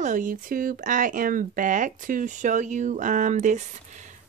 Hello YouTube, I am back to show you um, this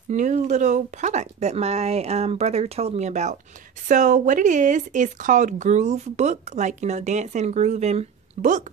new little product that my um, brother told me about. So what it is, is called Groove Book, like you know, dancing, grooving book.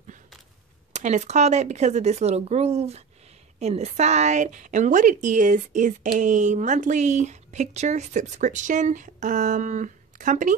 And it's called that because of this little groove in the side. And what it is, is a monthly picture subscription um, company.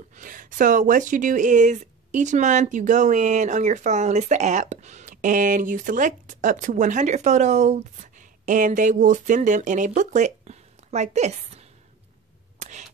So what you do is each month you go in on your phone, it's the app, and you select up to 100 photos and they will send them in a booklet like this.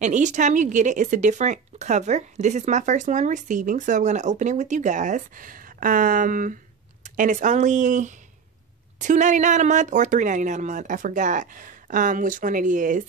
And each time you get it, it's a different cover. This is my first one receiving, so I'm going to open it with you guys. Um, and it's only $2.99 a month or $3.99 a month. I forgot um, which one it is.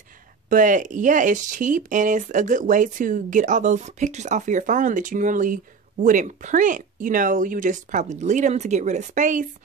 But yeah, it's cheap and it's a good way to get all those pictures off of your phone that you normally wouldn't print, you know, you just probably delete them to get rid of space,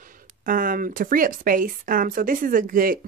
um, to free up space. Um, so this is a good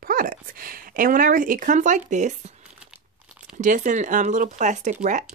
product. And when I it comes like this, just in um, little plastic wrap,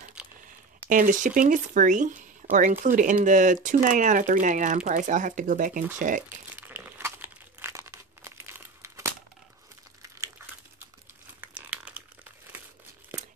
and the shipping is free or included in the $2.99 or $3.99 price. I'll have to go back and check.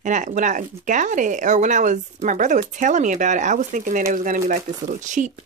And I, when I got it, or when I was, my brother was telling me about it, I was thinking that it was going to be like this little cheap,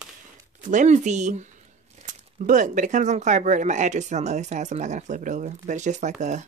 flimsy book. But it comes on cardboard, and my address is on the other side, so I'm not going to flip it over. But it's just like a,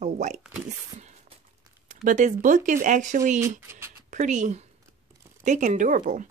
a white piece. But this book is actually pretty thick and durable.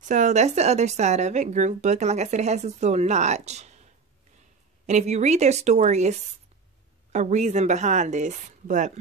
So that's the other side of it, Groove Book. And like I said, it has this little notch. And if you read their story, it's a reason behind this. But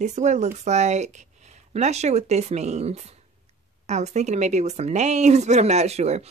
this is what it looks like. I'm not sure what this means. I was thinking maybe it was some names, but I'm not sure.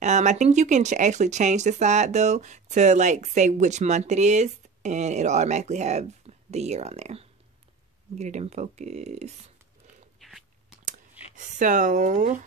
Um, I think you can ch actually change the side though to like say which month it is and it'll automatically have the year on there. Get it in focus. So,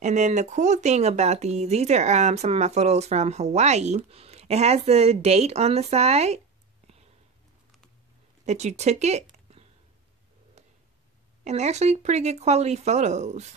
and then the cool thing about these, these are um, some of my photos from Hawaii. It has the date on the side that you took it. And they're actually pretty good quality photos.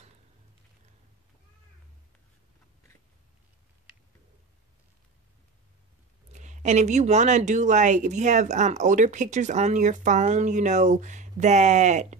And if you want to do like, if you have um, older pictures on your phone, you know, that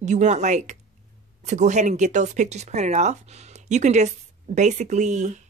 you want like to go ahead and get those pictures printed off, you can just basically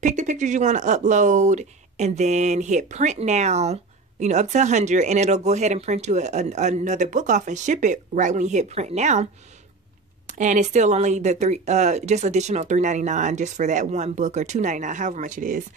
pick the pictures you want to upload and then hit print now you know, up to 100 and it'll go ahead and print you a, a, another book off and ship it right when you hit print now. And it's still only the three, uh, just additional 3.99 just for that one book or 2.99, however much it is.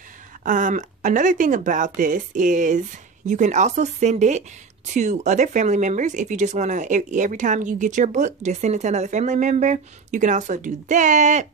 Um, another thing about this is you can also send it to other family members if you just want to every time you get your book just send it to another family member you can also do that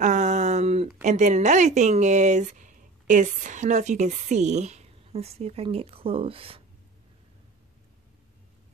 um and then another thing is is, I don't know if you can see. Let's see if I can get close.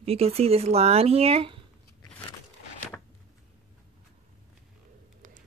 You can see this line here.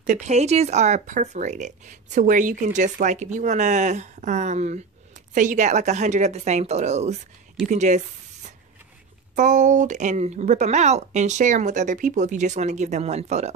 The pages are perforated to where you can just like, if you want to, um, say you got like a hundred of the same photos, you can just fold and rip them out and share them with other people if you just want to give them one photo.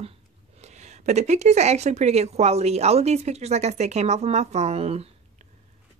But the pictures are actually pretty good quality. All of these pictures, like I said, came off of my phone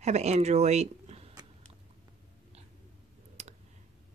have an Android.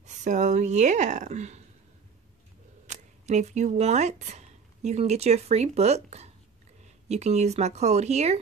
So yeah. And if you want, you can get you a free book. You can use my code here.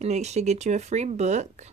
And it should get you a free book.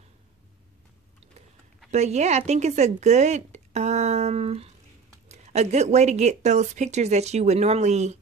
But yeah, I think it's a good um a good way to get those pictures that you would normally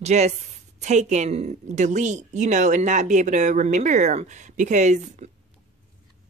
just take and delete, you know, and not be able to remember them because,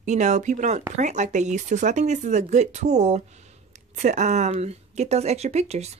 you know, people don't print like they used to. So I think this is a good tool to um, get those extra pictures.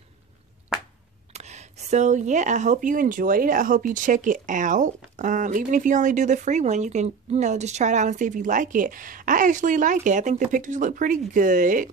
So yeah, I hope you enjoyed it. I hope you check it out. Um, even if you only do the free one, you can, you know, just try it out and see if you like it. I actually like it. I think the pictures look pretty good.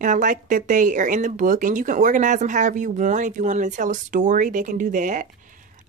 And I like that they are in the book and you can organize them however you want. If you want them to tell a story, they can do that.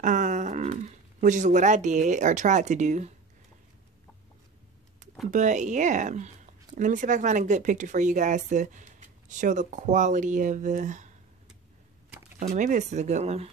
Um, which is what I did or tried to do. But yeah, let me see if I can find a good picture for you guys to show the quality of the Oh, no, maybe this is a good one.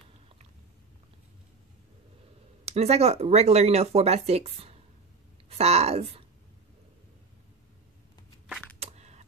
And it's like a regular, you know, 4 by 6 size.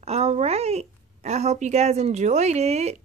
All right. I hope you guys enjoyed it.